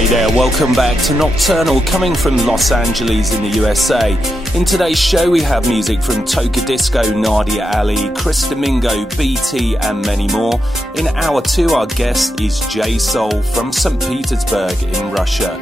Hey there, welcome back to Nocturnal coming from Los Angeles in the USA. In today's show, we have music from Tocadisco, Nadia Ali, Chris Domingo, BT, and many more. In hour two, our guest is J Soul from St. Petersburg in Russia.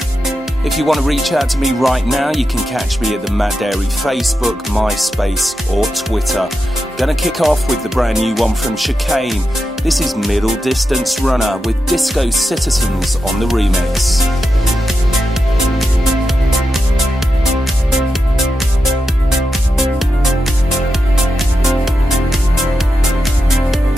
If you want to reach out to me right now, you can catch me at the Matt Darey Facebook, MySpace, or Twitter. Gonna kick off with the brand new one from Chicane. This is Middle Distance Runner with Disco Citizens on the remix.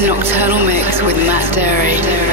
the Nocturnal Mix with Matt Darey.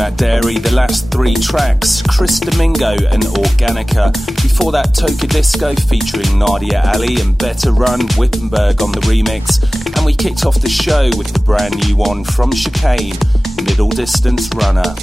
Matt Darey. The last three tracks, Chris Domingo and Organica. Before that, Tocadisco featuring Nadia Ali and Better Run, Wippenberg on the remix. And we kicked off the show with the brand new one from Chicane, Middle Distance Runner.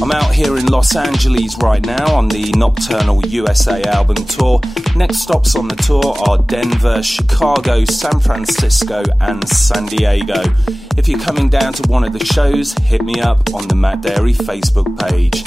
I'm out here in Los Angeles right now on the Nocturnal USA album tour. Next stops on the tour are Denver, Chicago, San Francisco, and San Diego. If you're coming down to one of the shows, hit me up on the Matt Darey Facebook page.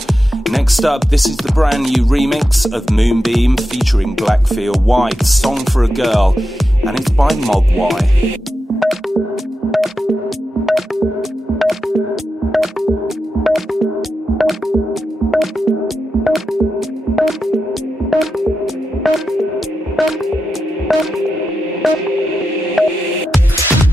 Next up, this is the brand new remix of Moonbeam featuring Blackfeel Wite, Song for a Girl, and it's by Mogwai.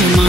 World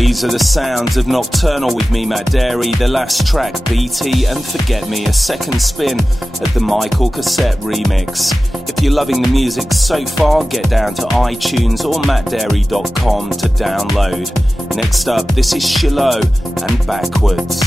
These are the sounds of Nocturnal with me, Matt Darey. The last track, BT and Forget Me, a second spin at the Michael Cassette remix. If you're loving the music so far, get down to iTunes or mattdarey.com to download. Next up, this is Shiloh and Backwards.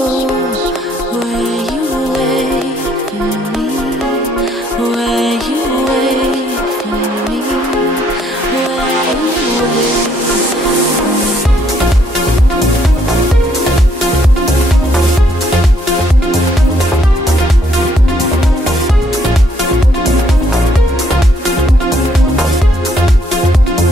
So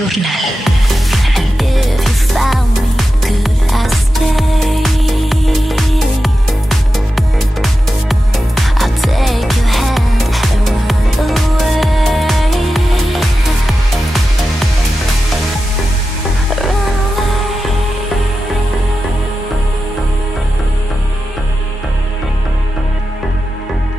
nocturnal.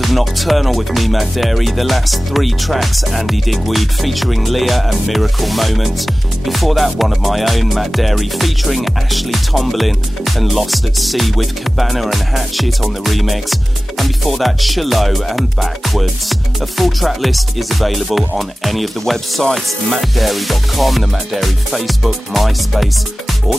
Of Nocturnal with me, Matt Darey. The last three tracks, Andy Duguid featuring Leah and Miracle Moment. Before that, one of my own, Matt Darey, featuring Ashley Tomberlin and Lost at Sea with Cabana and Hatchet on the remix. And before that, Shallow and Backwards. A full track list is available on any of the websites, mattdarey.com, the Matt Darey Facebook, MySpace, or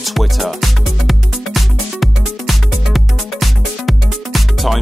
Twitter.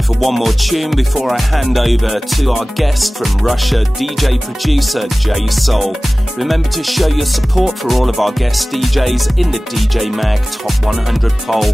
For one more tune before I hand over to our guest from Russia, DJ producer J Soul. Remember to show your support for all of our guest DJs in the DJ Mag Top 100 poll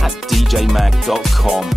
at djmag.com.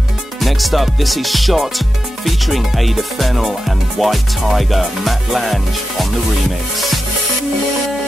Next up, this is Shot featuring Ada Fennell and White Tiger, Matt Lange on the remix. Nocturnal.